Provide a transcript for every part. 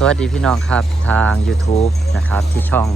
สวัสดีพี่น้องครับทาง YouTube นะครับ ที่ช่อง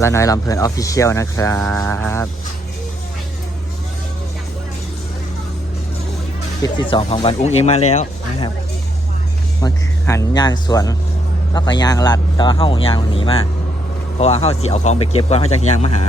ละน้อยลำเพลินออฟฟิเชียลนะครับคลิปที่สองของวันอุ้งอิงมาแล้วนะครับมันหันย่างสวนแล้วก็ยางลัดแต่ว่าเข้ายางหนีมาเพราะว่าเข้าสีเอาของไปเก็บก่อนเขาจะยางมาหา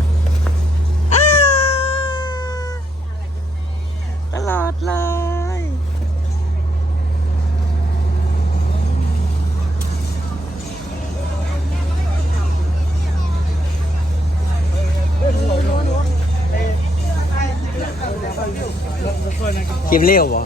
คิมเลี้ยวบ่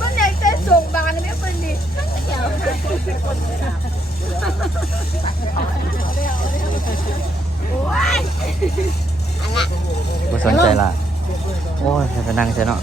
ก็ไหนจะส่งบานไม่เป็นดิเดี๋ยวโอ้ยบ่สนใจละโอ้ยจะนั่งเสียเนาะ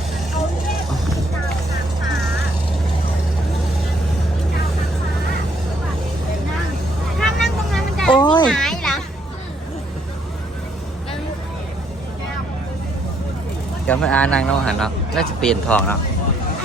ห้ามนั่ งตรงนั้นมันจะโอ้ยหายละเดี๋ยวมันอานั่งเนาะหันเนาะน่าจะเปลี่ยนทองเนาะ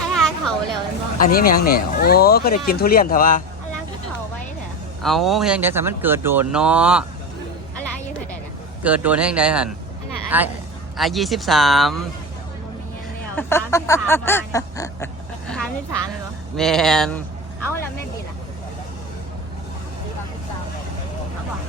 อาลาเขาแล้วมันบอกอันนี้แมงเนี่ยโอ้ก็ได้กินทุเรียนเถอะว่าอาลาคือเขาไว้เถอะเอาแห้งได้แต่มันเกิดโดนเนาะอาลาอายุเท่าไหร่นะเกิดโดนแห้งได้หันอาลาอาอายุอายี่สิบสามโมเมียนแล้วสามสิบสามมาเนี่ยสามสิบสามเลยเหรอแมนเอาแล้วแม่บีล่ะเอาบอก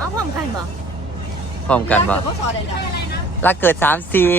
เอาพร้อมกันบอกพร้อมกันบ่รักเกิดสามสี่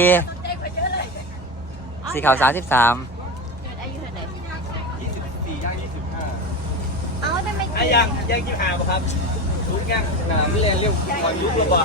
สีขาวสามสิบสามเกิดอายุเท่าไหร่ยี่สิบสี่ย่างยี่สิบห้าเอาแต่ไม่ไอ้ยังยังยี่ห้าป่ะครับรู้ยังหนาไม่เรียนเรียกตอนนี้ตัวบ่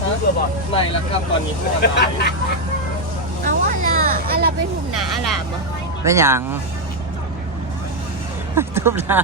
ตัวตัวบ่ไม่แล้วครับตอนนี้คือเอาอะไรอะไรไปหุ่มหนาอะไรบ่เป็นหยังทุบหน้า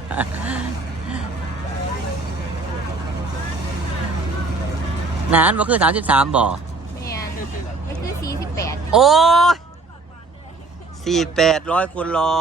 นานบ่คือสามสิบสามบ่แม่นมันคือสี่สิบแปดโอ้ยสี่แปดร้อยคูณร้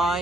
อย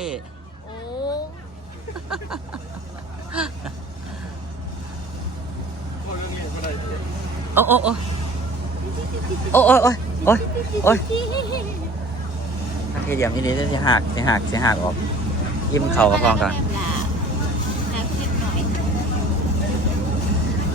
โอ้โอ้โอ้โอ้โอ้โอ้โอ้โอ้ยโอ้ยถ้าเทียมนี่นี่จะหักจะหักจะหักออกยิ้มเข่ากับพร้องกันน้ำเค็มหน่อย ไ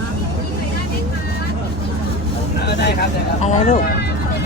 ด้ครับได้ครับ อะไรลูก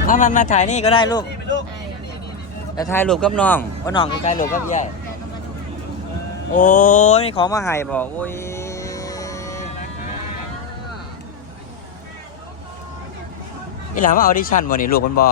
เอามามาถ่ายนี่ก็ได้ลูกเป็นลูกแต่ถ่ายรูปกับน้องว่าน้องถ่ายรูปกับยายโอ้ยมีของมาให้บอกโอ้ยนี่หลานมาออดิชั่นบ่นี่ลูกมันบ่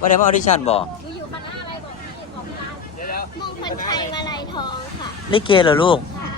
ว่าได้มาออดิชั่นบ่ดูอยู่คณะอะไรบอกพี่ของพี่ร้านเดี๋ยวเดี๋ยวมงคลชัยมาลัยทองค่ะลิเกเหรอลูกใช่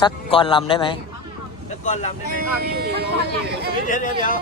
สักกรลำได้ไหมแล้ว ก่อนลำได้ไหมครับพี่ปิงร้องลิเกเดี๋ยวเดี๋ยวเดี๋ยว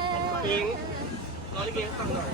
ปิงร้องลิเกให้ฟังหน่อย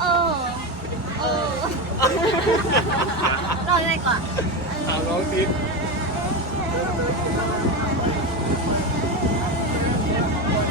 เออ เออรออะไรก่อนถามร้องสิ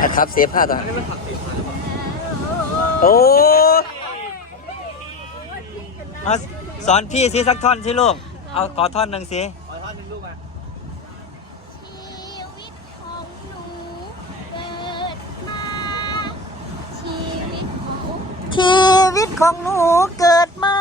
อะครับเซฟผ้าตัวอันนี้มันผักติดมาโอ้มาสอนพี่สิสักท่อนสิลูก เอาขอท่อนหนึ่งสิ ชีวิตของหนูเกิดมา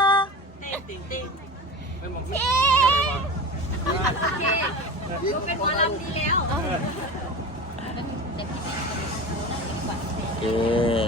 เป็นหมองเอ๊เป็นหมอลำดีแล้วเออ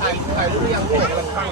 ถ่ายถ่ายรูปหรือยังลูกกำลังฟัง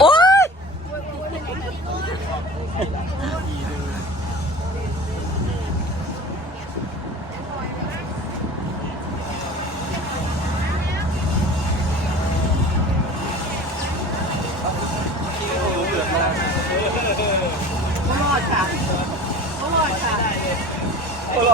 โอ๊ย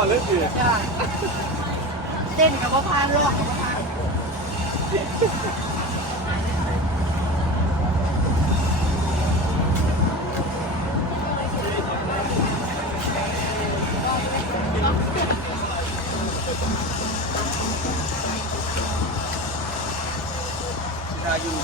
เลยสิเต้นกับว่าพานลอกชาอยู่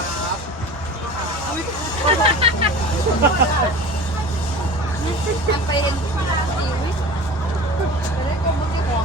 ตาลครับไปเห็นสิวไปได้กลมมือที่ของ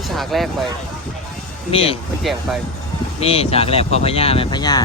มีฉากแรกไปมีไปแจงไปมีฉากแรกพอพญาแม่พญา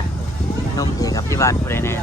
นมเอกกับพี่บัตรผู้ใดแน่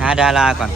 หาดาราก่อน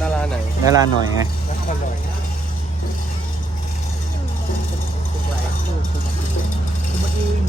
ดาราไหนดาราหน่อยไงนักบอลหน่อย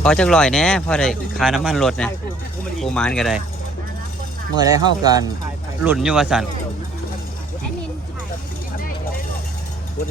พอจักลอยแหน่พอได้ค่าน้ำมันรถเนี่ยปูมานก็ได้ เมื่อได้เข้ากันหลุ่นอยู่ว่าสัน แอดมินถ่าย โอ้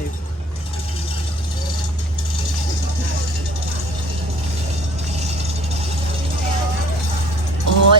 ย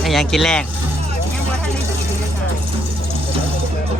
ให้ยังกินแรงยังว่าท่านได้กินเลยค่ะ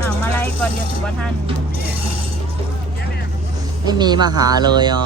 อ้าวมาไล่ก่อนเดี๋ยวสุบท่าน ไม่มีมาหาเลยอะ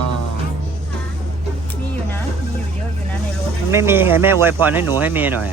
มีอยู่นะ มีอยู่เยอะอยู่นะในรถ มันไม่มีไงแม่อวยพรให้หนูให้เมย์หน่อย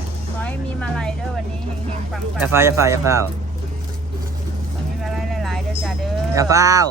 อย่าฟ้าอย่าฟ้าอย่าฟ้าวมีมาลัยหลายๆเด้อจ้าเด้ออย่าฟ้าว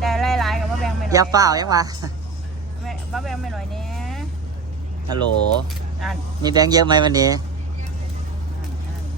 ได้หลายๆกับว่าแบงไม่หน่อยอย่าฟ้าวยังวะแม่ว่าแบงไม่หน่อยเนี้ยฮัลโหล อ่านมีแบงค์เยอะไหมวันนี้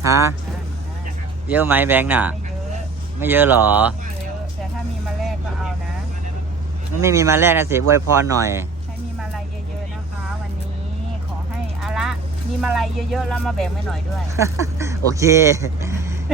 ฮะอ่านเยอะไหมแบงค์น่ะ ไม่เยอะไม่เยอะหรอเยอะแต่ถ้ามีมาแลกก็เอานะ มันไม่มีมาแรกนะสิอวยพรหน่อย ให้มีมาลัยเยอะๆนะคะ วันนี้ขอให้อาละ มีมาลัยเยอะๆแล้วมาแบ่งไม่หน่อยด้วย โอเค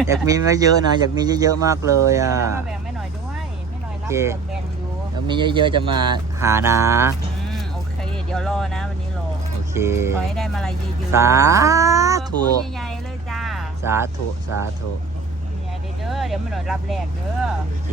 อยากมีมาเยอะนะอยากมีเยอะๆมากเลยอะมาแบ่งไม่หน่อยด้วยไม่หน่อยรับโอเคส่วนแบ่งอยู่อยากมีเยอะๆจะมาหานะอืมโอเค เดี๋ยวรอนะ วันนี้รอโอเคขอให้ได้มาลายเยอะๆสาธุตัวใหญ่ๆเลยจ้าสาธุสาธุใหญ่ๆเด้อเดี๋ยวไม่หน่อยรับแรกเด้อโอเค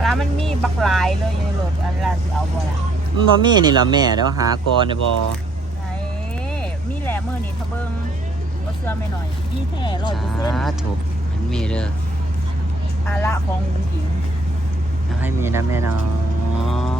แล้วมันมีบักหลายเลยอยู่ในรถอันละสิเอาบ่ล่ะมันบ่มีนี่ล่ะแม่เดี๋ยวหาก่อนเดี๋ยวบ่ไหนมีแหละมือนี่ทะเบิงบ่เสื้อไม่หน่อยมีแท้ร้อยเปอร์เซ็นสาต์ธุมันมีเด้ออาละของบุญหญิงอยากให้มีนะแม่เนาะ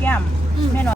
แก้มแม่หน่อย